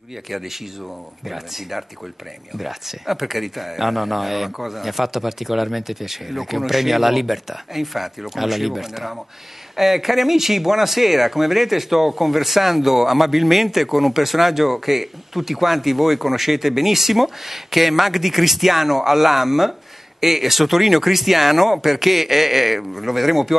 giuria che ha deciso Grazie. di darti quel premio. Grazie. Ah, per carità, No, no, no, è cosa... mi ha fatto particolarmente piacere, che è un premio alla libertà. Eh, infatti, lo conoscevo quando eravamo... Eh, cari amici, buonasera. Come vedete sto conversando amabilmente con un personaggio che tutti quanti voi conoscete benissimo, che è Magdi Cristiano Allam. E sottolineo Cristiano perché è- lo vedremo più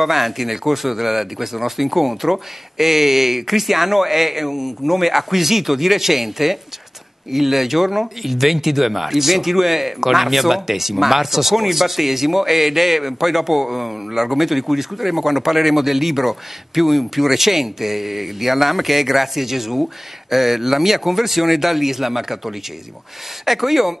avanti nel corso della- di questo nostro incontro. e Cristiano è un nome acquisito di recente. Certo. Il giorno? Il 22 marzo. Il 22 Con marzo, il mio battesimo, marzo, con il battesimo ed è poi dopo eh, l'argomento di cui discuteremo quando parleremo del libro più, più recente eh, di Allam che è Grazie a Gesù, eh, la mia conversione dall'Islam al cattolicesimo. Ecco, io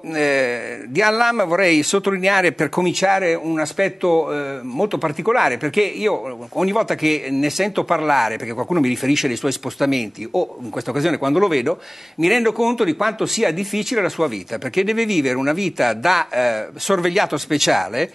eh, di Allam vorrei sottolineare per cominciare un aspetto eh, molto particolare perché io ogni volta che ne sento parlare, perché qualcuno mi riferisce dei suoi spostamenti o in questa occasione quando lo vedo, mi rendo conto di quanto sia difficile la sua vita, perché deve vivere una vita da eh, sorvegliato speciale.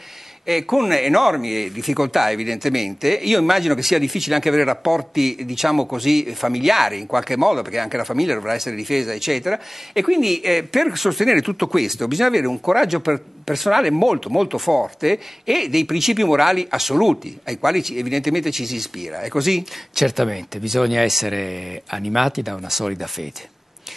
eh, con enormi difficoltà evidentemente, io immagino che sia difficile anche avere rapporti diciamo così familiari in qualche modo perché anche la famiglia dovrà essere difesa eccetera e quindi eh, per sostenere tutto questo bisogna avere un coraggio per- personale molto molto forte e dei principi morali assoluti ai quali ci- evidentemente ci si ispira, è così? Certamente, bisogna essere animati da una solida fede.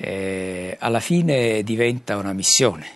Eh, alla fine diventa una missione,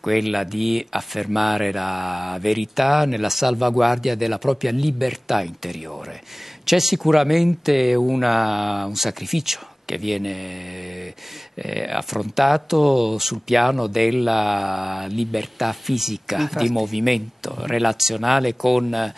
quella di affermare la verità nella salvaguardia della propria libertà interiore. C'è sicuramente una- un sacrificio che viene eh, affrontato sul piano della libertà fisica Infatti. di movimento, relazionale con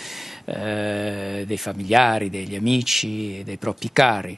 eh, dei familiari, degli amici, dei propri cari.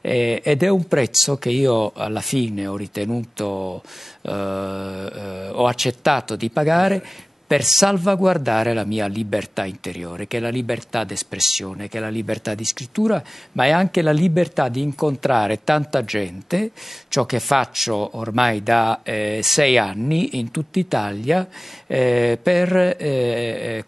Eh, ed è un prezzo che io alla fine ho ritenuto, eh, eh, ho accettato di pagare per salvaguardare la mia libertà interiore, che è la libertà d'espressione, che è la libertà di scrittura, ma è anche la libertà di incontrare tanta gente, ciò che faccio ormai da eh, sei anni in tutta Italia, eh, per eh,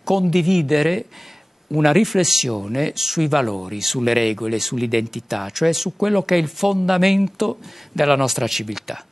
condividere una riflessione sui valori, sulle regole, sull'identità, cioè su quello che è il fondamento della nostra civiltà.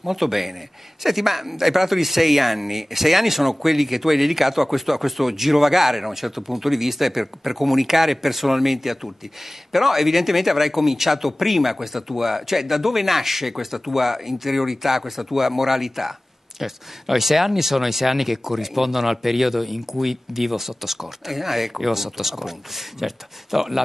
Molto bene. Senti, ma hai parlato di sei anni. Sei anni sono quelli che tu hai dedicato a questo, a questo girovagare da un certo punto di vista e per, per comunicare personalmente a tutti. Però evidentemente avrai cominciato prima questa tua... cioè da dove nasce questa tua interiorità, questa tua moralità? Certo. No, I sei anni sono i sei anni che corrispondono al periodo in cui vivo sotto scorta. Eh, ah, ecco, vivo appunto, sotto scorta. Certo. No, la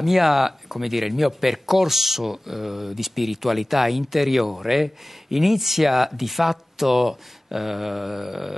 mia, come dire, il mio percorso eh, di spiritualità interiore inizia di fatto eh,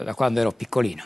da quando ero piccolino.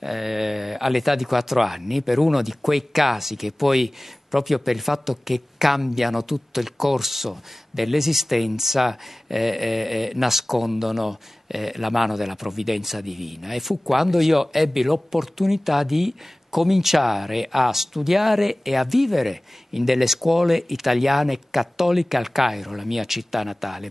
Eh, all'età di quattro anni, per uno di quei casi che poi, proprio per il fatto che cambiano tutto il corso dell'esistenza, eh, eh, eh, nascondono eh, la mano della provvidenza divina. E fu quando io ebbi l'opportunità di cominciare a studiare e a vivere in delle scuole italiane cattoliche al Cairo, la mia città natale,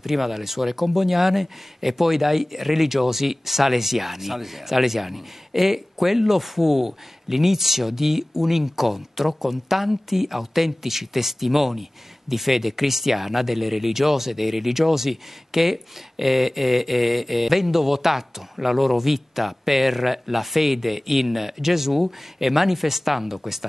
prima dalle suore comboniane e poi dai religiosi salesiani. Salesiani. salesiani. E quello fu l'inizio di un incontro con tanti autentici testimoni di fede cristiana, delle religiose, dei religiosi che, eh, eh, eh, eh, avendo votato la loro vita per la fede in Gesù e manifestando questa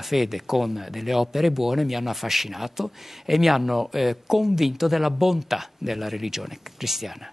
fede con delle opere buone, mi hanno affascinato e mi hanno eh, convinto della bontà della religione cristiana.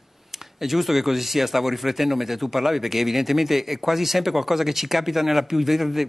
È giusto che così sia, stavo riflettendo mentre tu parlavi, perché evidentemente è quasi sempre qualcosa che ci capita nella più,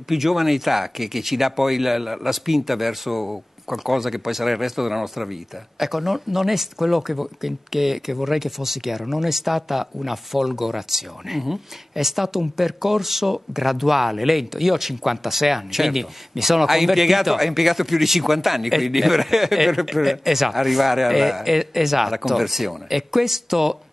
più giovane età, che, che ci dà poi la, la- la spinta verso qualcosa che poi sarà il resto della nostra vita. Ecco, non, non è quello che, vo- che- che- vorrei che fosse chiaro, non è stata una folgorazione, è stato un percorso graduale, lento. Io ho 56 anni, Certo. quindi mi sono Hai convertito... impiegato, hai impiegato più di 50 anni quindi Eh, per, eh, per- per eh, esatto. arrivare alla, Eh, eh, esatto. alla conversione. E questo,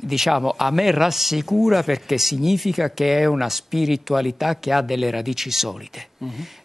diciamo, a me rassicura perché significa che è una spiritualità che ha delle radici solide.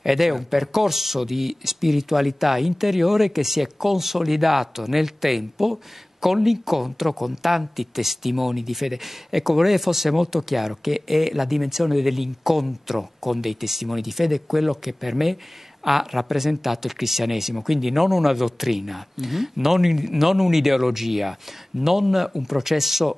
Ed è un percorso di spiritualità interiore che si è consolidato nel tempo con l'incontro con tanti testimoni di fede. Ecco, vorrei fosse molto chiaro che è la dimensione dell'incontro con dei testimoni di fede quello che per me ha rappresentato il cristianesimo, quindi non una dottrina, mm-hmm. non, non un'ideologia, non un processo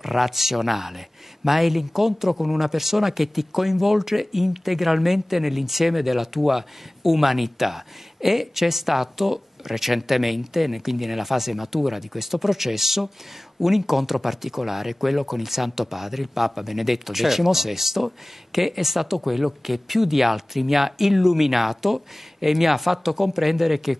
razionale, ma è l'incontro con una persona che ti coinvolge integralmente nell'insieme della tua umanità. E c'è stato recentemente, quindi nella fase matura di questo processo, un incontro particolare, quello con il Santo Padre, il Papa Benedetto certo. XVI, che è stato quello che più di altri mi ha illuminato e mi ha fatto comprendere che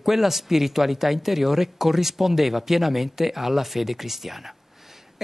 quella spiritualità interiore corrispondeva pienamente alla fede cristiana.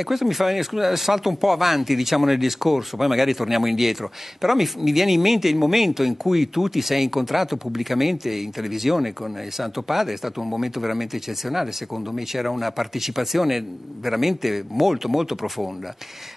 E questo mi fa venire, scusa, salto un po' avanti diciamo, nel discorso, poi magari torniamo indietro, però mi, mi, viene in mente il momento in cui tu ti sei incontrato pubblicamente in televisione con il Santo Padre, è stato un momento veramente eccezionale, secondo me c'era una partecipazione veramente molto molto profonda.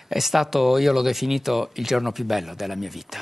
È stato, io l'ho definito il giorno più bello della mia vita,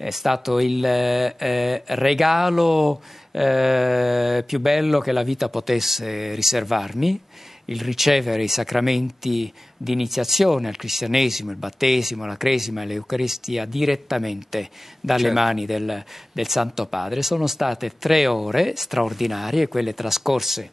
è stato il eh, regalo eh, più bello che la vita potesse riservarmi il ricevere i sacramenti di iniziazione al cristianesimo, il battesimo, la cresima e l'Eucaristia direttamente dalle certo. mani del, del Santo Padre. Sono state tre ore straordinarie, quelle trascorse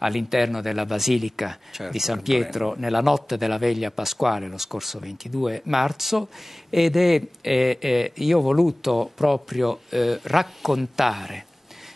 all'interno della Basilica certo, di San Pietro nella notte della veglia pasquale lo scorso 22 marzo ed è, eh, eh, io ho voluto proprio eh, raccontare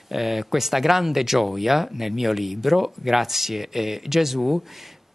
eh, questa grande gioia nel mio libro, Grazie eh, Gesù,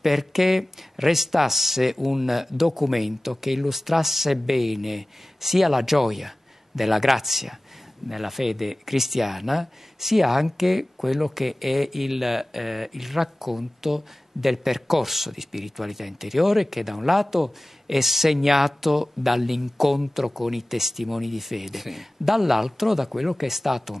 perché restasse un documento che illustrasse bene sia la gioia della grazia nella fede cristiana, sia anche quello che è il, eh, il racconto del percorso di spiritualità interiore che da un lato è segnato dall'incontro con i testimoni di fede, sì. dall'altro da quello che è stato un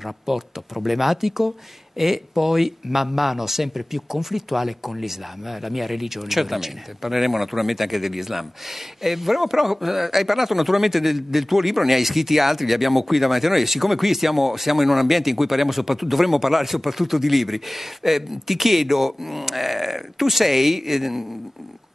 rapporto problematico e poi man mano sempre più conflittuale con l'Islam, eh, la mia religione. Certamente, parleremo naturalmente anche dell'Islam. Eh, però, eh, hai parlato naturalmente del, del, tuo libro, ne hai scritti altri, li abbiamo qui davanti a noi, siccome qui stiamo, siamo in un ambiente in cui dovremmo parlare soprattutto di libri, eh, ti chiedo, mm, eh, tu sei eh,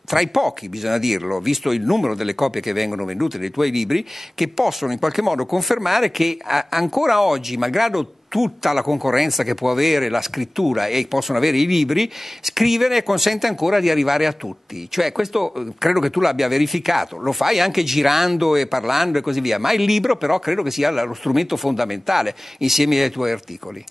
tra i pochi, bisogna dirlo, visto il numero delle copie che vengono vendute dei tuoi libri, che possono in qualche modo confermare che ancora oggi, malgrado tutta la concorrenza che può avere la scrittura e possono avere i libri, scrivere consente ancora di arrivare a tutti. Cioè, questo eh, credo che tu l'abbia verificato, lo fai anche girando e parlando e così via, ma il libro però credo che sia lo strumento fondamentale insieme ai tuoi articoli.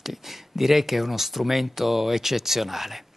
Sì, direi che è uno strumento eccezionale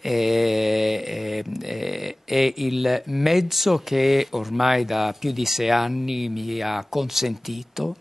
è, è, è, il mezzo che ormai da più di sei anni mi ha consentito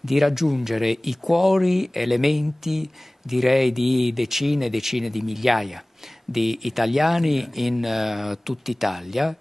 di raggiungere i cuori, elementi, direi di decine e decine di migliaia di italiani in uh, tutta Italia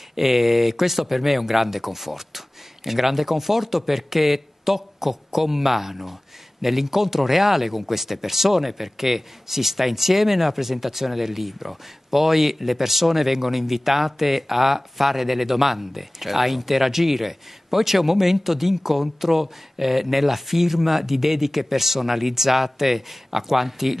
e questo per me è un grande conforto. È un grande conforto perché tocco con mano nell'incontro reale con queste persone perché si sta insieme nella presentazione del libro, poi le persone vengono invitate a fare delle domande, certo. a interagire, poi c'è un momento di incontro eh, nella firma di dediche personalizzate a quanti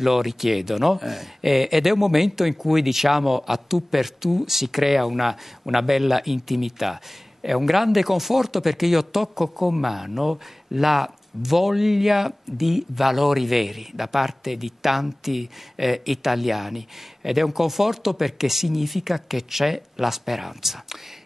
lo richiedono eh. eh, ed è un momento in cui diciamo a tu per tu si crea una, una bella intimità. È un grande conforto perché io tocco con mano la voglia di valori veri da parte di tanti eh, italiani ed è un conforto perché significa che c'è la speranza.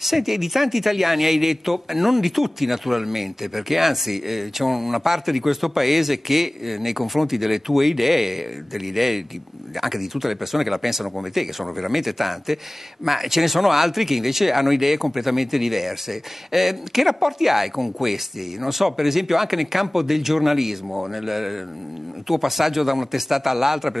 Senti, di tanti italiani hai detto, non di tutti naturalmente, perché anzi eh, c'è una parte di questo paese che eh, nei confronti delle tue idee, delle idee di, anche di tutte le persone che la pensano come te, che sono veramente tante, ma ce ne sono altri che invece hanno idee completamente diverse. Eh, che rapporti hai con questi? Non so, per esempio anche nel campo del giornalismo, nel, nel tuo passaggio da una testata all'altra, per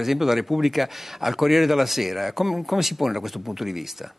esempio da Repubblica al Corriere della Sera, come, come si pone da questo punto di vista?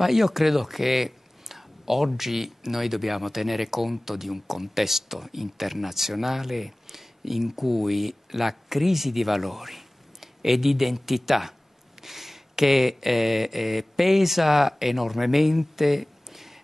Ma io credo che oggi noi dobbiamo tenere conto di un contesto internazionale in cui la crisi di valori e di identità che eh, eh, pesa enormemente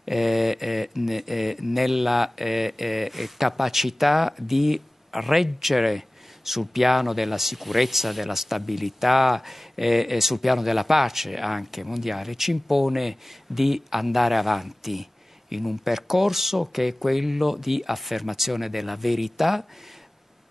eh, eh eh, nella eh, capacità di reggere sul piano della sicurezza, della stabilità e, e sul piano della pace anche mondiale, ci impone di andare avanti in un percorso che è quello di affermazione della verità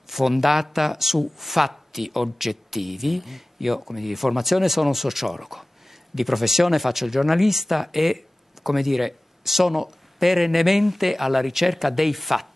fondata su fatti oggettivi. Io, come dire, di formazione sono un sociologo, di professione faccio il giornalista e, come dire, sono perennemente alla ricerca dei fatti,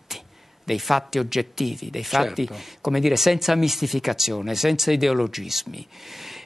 dei fatti oggettivi, dei fatti, certo. come dire, senza mistificazione, senza ideologismi.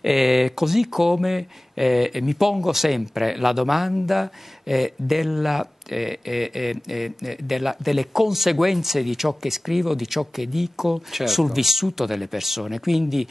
Eh, così come eh, mi pongo sempre la domanda eh, della, eh, eh, eh, della, delle conseguenze di ciò che scrivo, di ciò che dico certo. sul vissuto delle persone. Quindi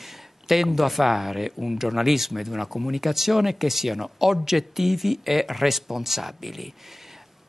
tendo a fare un giornalismo ed una comunicazione che siano oggettivi e responsabili.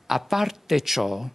A parte ciò,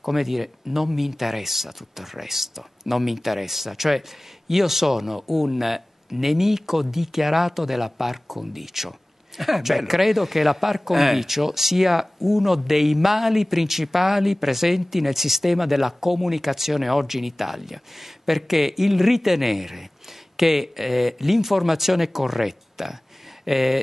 come dire, non mi interessa tutto il resto, non mi interessa. Cioè, io sono un nemico dichiarato della par condicio. Eh, cioè, credo che la par condicio eh. sia uno dei mali principali presenti nel sistema della comunicazione oggi in Italia, perché il ritenere che eh, l'informazione corretta eh,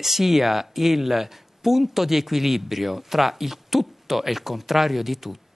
sia il punto di equilibrio tra il tutto e il contrario di tutto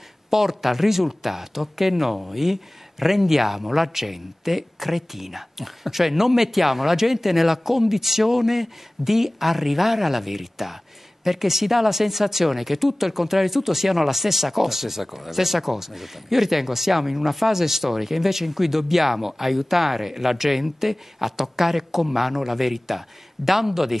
porta al risultato che noi rendiamo la gente cretina, cioè non mettiamo la gente nella condizione di arrivare alla verità perché si dà la sensazione che tutto e il contrario di tutto siano la stessa cosa. La stessa cosa. Stessa cosa. Io ritengo siamo in una fase storica invece in cui dobbiamo aiutare la gente a toccare con mano la verità, dando dei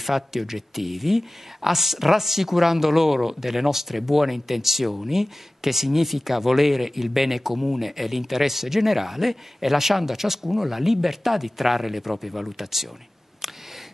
fatti oggettivi, ass- rassicurando loro delle nostre buone intenzioni, che significa volere il bene comune e l'interesse generale, e lasciando a ciascuno la libertà di trarre le proprie valutazioni.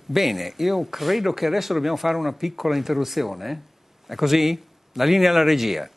Bene, io credo che adesso dobbiamo fare una piccola interruzione. È così? La linea alla regia.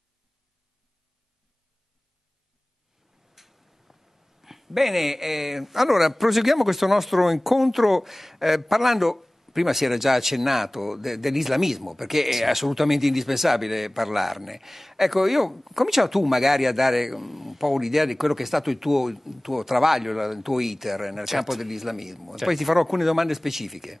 Bene, eh, allora proseguiamo questo nostro incontro eh, parlando prima si era già accennato de, dell'islamismo, perché è assolutamente indispensabile parlarne. Ecco, io cominciamo tu magari a dare un po' un'idea di quello che è stato il tuo, il tuo travaglio, il tuo iter nel certo. campo dell'islamismo. Certo. Poi ti farò alcune domande specifiche.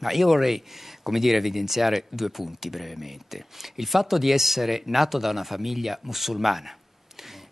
Ma io vorrei, come dire, evidenziare due punti brevemente. Il fatto di essere nato da una famiglia musulmana,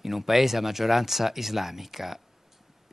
in un paese a maggioranza islamica,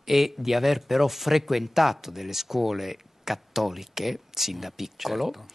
e di aver però frequentato delle scuole cattoliche, sin da piccolo, certo.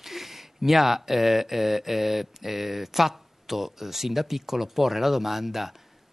mi ha eh, eh, eh, eh fatto eh, sin da piccolo porre la domanda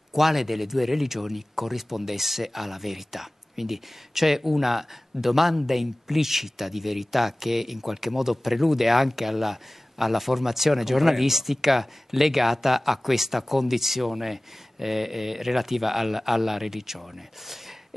quale delle due religioni corrispondesse alla verità. Quindi c'è una domanda implicita di verità che in qualche modo prelude anche alla, alla formazione giornalistica legata a questa condizione eh, relativa al, alla religione.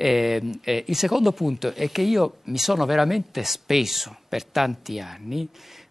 Eh, eh, il secondo punto è che io mi sono veramente speso per tanti anni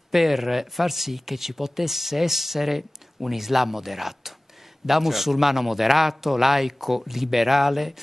per far sì che ci potesse essere un Islam moderato. Da certo. musulmano moderato, laico, liberale,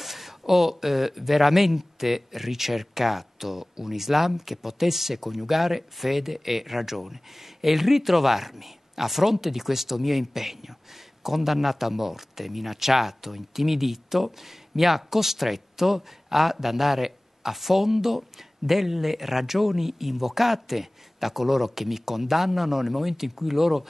ho eh, veramente ricercato un Islam che potesse coniugare fede e ragione. E il ritrovarmi a fronte di questo mio impegno, condannato a morte, minacciato, intimidito, mi ha costretto ad andare a fondo delle ragioni invocate da coloro che mi condannano nel momento in cui loro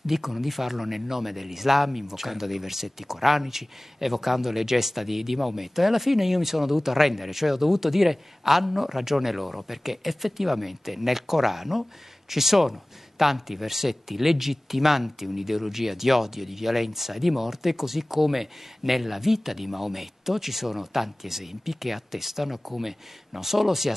dicono di farlo nel nome dell'Islam, invocando certo. dei versetti coranici, evocando le gesta di, di, Maometto. E alla fine io mi sono dovuto arrendere, cioè ho dovuto dire hanno ragione loro, perché effettivamente nel Corano ci sono tanti versetti legittimanti un'ideologia di odio, di violenza e di morte, così come nella vita di Maometto ci sono tanti esempi che attestano come non solo sia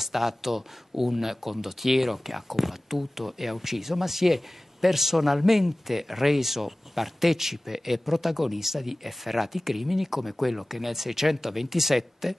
stato un condottiero che ha combattuto e ha ucciso, ma si è personalmente reso partecipe e protagonista di efferrati crimini come quello che nel 627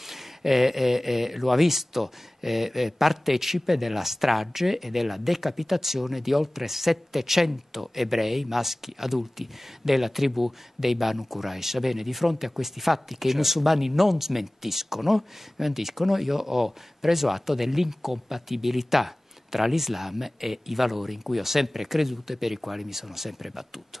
eh, eh, eh, lo ha visto eh, eh, partecipe della strage e della decapitazione di oltre 700 ebrei, maschi adulti, della tribù dei Banu Quraysh. Bene, di fronte a questi fatti che certo. i musulmani non smentiscono, smentiscono, io ho preso atto dell'incompatibilità tra l'Islam e i valori in cui ho sempre creduto e per i quali mi sono sempre battuto.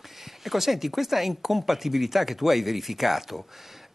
Ecco, senti, questa incompatibilità che tu hai verificato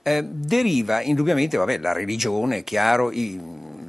eh, deriva indubbiamente, vabbè, la religione, chiaro, i,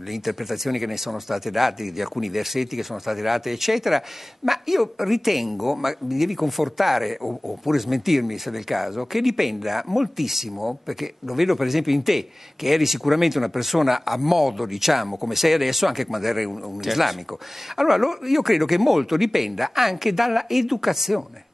le interpretazioni che ne sono state date, di alcuni versetti che sono stati dati, eccetera, ma io ritengo, ma mi devi confortare oppure smentirmi se del caso, che dipenda moltissimo, perché lo vedo per esempio in te, che eri sicuramente una persona a modo, diciamo, come sei adesso, anche quando eri un, un certo. islamico. Allora lo, io credo che molto dipenda anche dalla educazione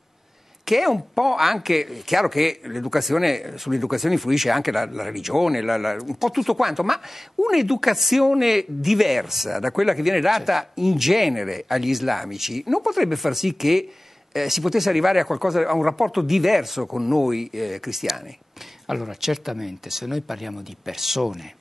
che è un po' anche, è chiaro che l'educazione, sull'educazione influisce anche la, la religione, la, la, un po' tutto quanto, ma un'educazione diversa da quella che viene data certo. in genere agli islamici non potrebbe far sì che eh, si potesse arrivare a, qualcosa, a, un rapporto diverso con noi eh, cristiani? Allora, certamente, se noi parliamo di persone,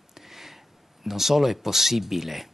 non solo è possibile,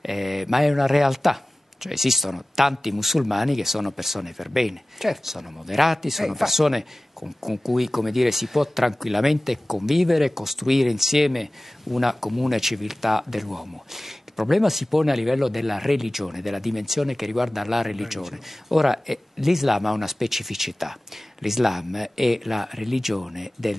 eh, ma è una realtà cioè esistono tanti musulmani che sono persone per bene, certo. sono moderati, sono eh, persone con, con, cui dire, si può tranquillamente convivere costruire insieme una comune civiltà dell'uomo. Il problema si pone a livello della religione, della dimensione che riguarda la religione. Ora, eh, l'Islam ha una specificità. L'Islam è la religione del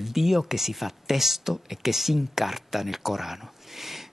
Dio che si fa testo e che si incarta nel Corano.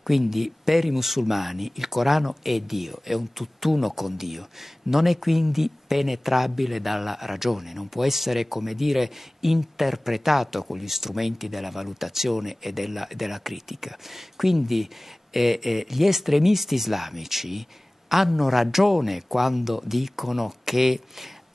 Quindi per i musulmani il Corano è Dio, è un tutt'uno con Dio, non è quindi penetrabile dalla ragione, non può essere, come dire, interpretato con gli strumenti della valutazione e della, della critica. Quindi eh, eh, gli estremisti islamici hanno ragione quando dicono che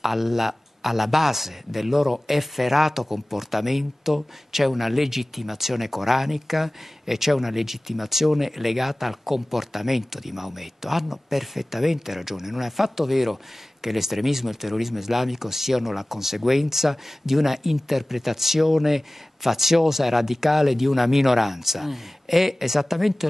alla alla base del loro efferato comportamento c'è una legittimazione coranica e c'è una legittimazione legata al comportamento di Maometto. Hanno perfettamente ragione, non è affatto vero che l'estremismo e il terrorismo islamico siano la conseguenza di una interpretazione faziosa e radicale di una minoranza. Mm. È esattamente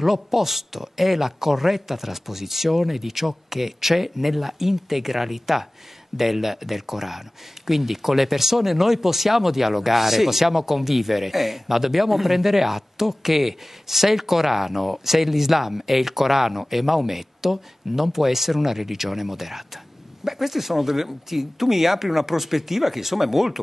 l'opposto, è la corretta trasposizione di ciò che c'è nella integralità del, del, Corano. Quindi con le persone noi possiamo dialogare, sì. possiamo convivere, eh. ma dobbiamo prendere atto che se il Corano, se l'Islam è il Corano e Maometto, non può essere una religione moderata. Beh, queste sono delle, ti, tu mi apri una prospettiva che insomma è molto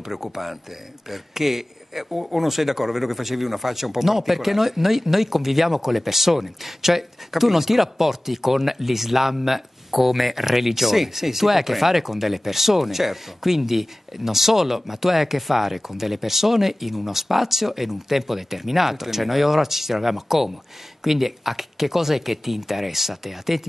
preoccupante, perché eh, o, o, non sei d'accordo, vedo che facevi una faccia un po' No, perché noi, noi, noi, conviviamo con le persone, cioè Capisco. tu non ti rapporti con l'Islam come religione. Sì, sì, tu hai a che fare con delle persone. Certo. Quindi non solo, ma tu hai a che fare con delle persone in uno spazio e in un tempo determinato. Cioè noi ora ci troviamo a Como. Quindi a che cosa è che ti interessa a te? A te ti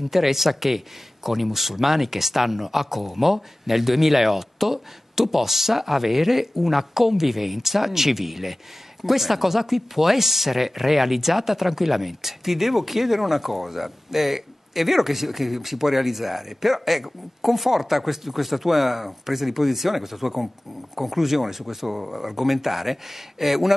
interessa che con i musulmani che stanno a Como nel 2008 tu possa avere una convivenza mm. civile. Questa cosa qui può essere realizzata tranquillamente. Ti devo chiedere una cosa. Eh, è vero che si, che si, può realizzare, però ecco, conforta quest, questa tua presa di posizione, questa tua con, conclusione su questo argomentare, eh, una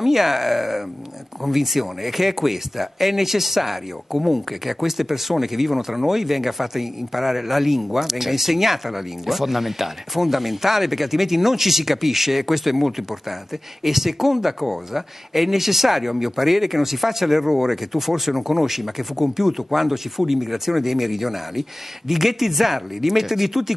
mia eh, convinzione che è questa, è necessario comunque che a queste persone che vivono tra noi venga fatta imparare la lingua, venga certo. insegnata la lingua. È fondamentale. Fondamentale perché altrimenti non ci si capisce e questo è molto importante. E seconda cosa, è necessario a mio parere che non si faccia l'errore che tu forse non conosci ma che fu compiuto quando ci fu l'immigrazione dei dei meridionali, di ghettizzarli, di metterli certo. tutti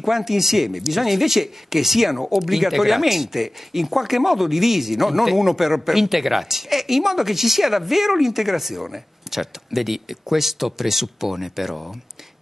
quanti insieme. Bisogna certo. invece che siano obbligatoriamente Integrati. in qualche modo divisi, no? Inte- non uno per, per... Integrati. Eh, in modo che ci sia davvero l'integrazione. Certo, vedi, questo presuppone però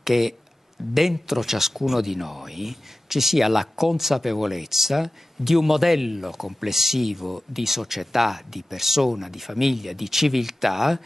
che dentro ciascuno di noi ci sia la consapevolezza di un modello complessivo di società, di persona, di famiglia, di civiltà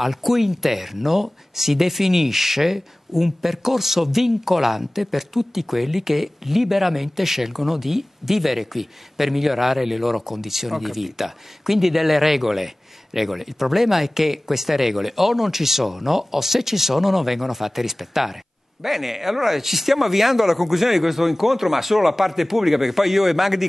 al cui interno si definisce un percorso vincolante per tutti quelli che liberamente scelgono di vivere qui per migliorare le loro condizioni Ho di capito. vita. Quindi delle regole, regole. Il problema è che queste regole o non ci sono o se ci sono non vengono fatte rispettare. Bene, allora ci stiamo avviando alla conclusione di questo incontro, ma solo la parte pubblica, perché poi io e Magdi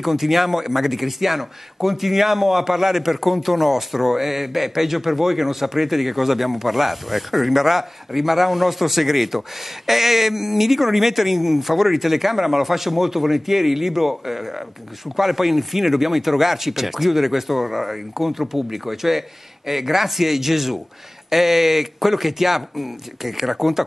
continuiamo, Magdi Cristiano, continuiamo a parlare per conto nostro. Eh, beh, peggio per voi che non saprete di che cosa abbiamo parlato, ecco, rimarrà, rimarrà, un nostro segreto. Eh, mi dicono di mettere in favore di telecamera, ma lo faccio molto volentieri, il libro eh, sul quale poi infine dobbiamo interrogarci per certo. chiudere questo incontro pubblico, e cioè eh, Grazie Gesù è quello che, ti ha, mm, che, che racconta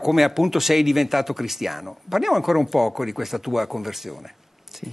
come appunto sei diventato cristiano. Parliamo ancora un poco di questa tua conversione. Sì.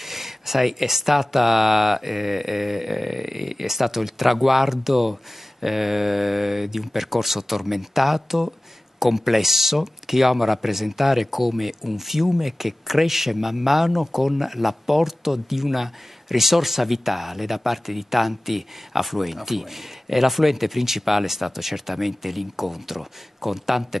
Sai, è, stata, eh, eh, è stato il traguardo eh, di un percorso tormentato, complesso che io amo rappresentare come un fiume che cresce man mano con l'apporto di una risorsa vitale da parte di tanti affluenti. affluenti. E l'affluente principale è stato certamente l'incontro con tante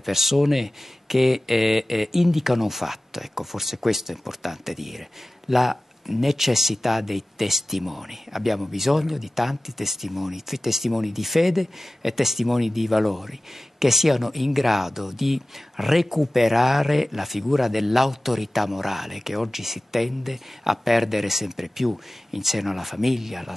persone che eh, eh, indicano un fatto, ecco, forse questo è importante dire. La necessità dei testimoni. Abbiamo bisogno di tanti testimoni, testimoni di fede e testimoni di valori, che siano in grado di recuperare la figura dell'autorità morale che oggi si tende a perdere sempre più in seno alla famiglia, alla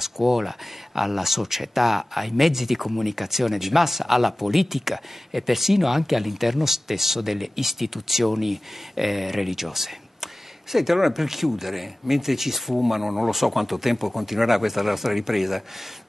scuola, alla società, ai mezzi di comunicazione di massa, alla politica e persino anche all'interno stesso delle istituzioni eh, religiose. Senti, allora per chiudere, mentre ci sfumano, non lo so quanto tempo continuerà questa nostra ripresa,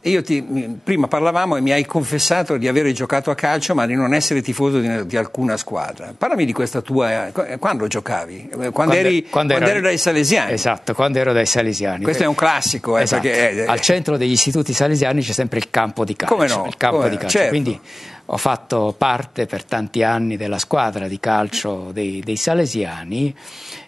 io ti, prima parlavamo e mi hai confessato di aver giocato a calcio ma di non essere tifoso di, di alcuna squadra. Parlami di questa tua... quando giocavi? Quando, quando eri, quando quando eri dai Salesiani? Esatto, quando ero dai Salesiani. Questo è un classico. Eh, esatto. perché, Al centro degli istituti salesiani c'è sempre il campo di calcio. Come no? Il campo come di calcio. Certo. Quindi ho fatto parte per tanti anni della squadra di calcio dei, dei Salesiani,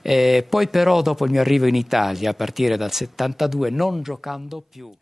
eh, poi però dopo il mio arrivo in Italia a partire dal 72 non giocando più.